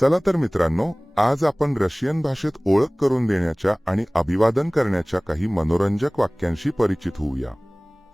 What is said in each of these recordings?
चला तर मित्रांनो आज आपण रशियन भाषेत ओळख करून देण्याच्या आणि अभिवादन करण्याच्या काही मनोरंजक वाक्यांशी परिचित होऊया.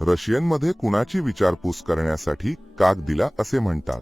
रशियनमध्ये कुणाची विचारपूस करण्यासाठी काग दिला असे म्हणतात?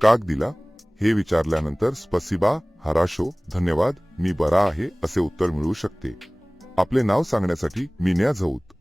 काग दिला? हे विचारल्यानंतर स्पसिबा हराशो धन्यवाद मी बरा आहे असे उत्तर मिळू शकते. आपले नाव सांगण्यासाठी मिन्या झौत.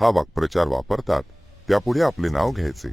हा वाक्प्रचार वापरतात त्यापुढे आपले नाव घ्यायचे.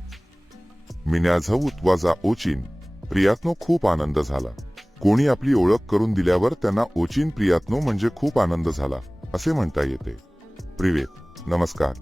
मिन्या झौत वजा ओचिन. प्रियात्नो खूप आनंद झाला. कोणी आपली ओळख करून दिल्यावर त्यांना ओचिन प्रियात्नो म्हणजे खूप आनंद झाला असे म्हणता येते. प्रिवेत नमस्कार.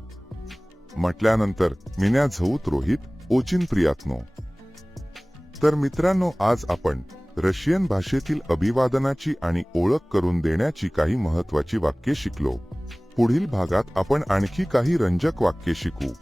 म्हटल्यानंतर मिन्या झऊत रोहित ओचिन प्रियात्नो. तर मित्रांनो आज आपण रशियन भाषेतील अभिवादनाची आणि ओळख करून देण्याची काही महत्वाची वाक्ये शिकलो. पुढील भागात आपण आणखी काही रंजक वाक्ये शिकू.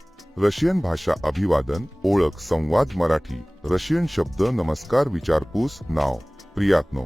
रशियन भाषा अभिवादन ओळख संवाद मराठी रशियन शब्द नमस्कार विचारपूस नाव. प्रियात्नो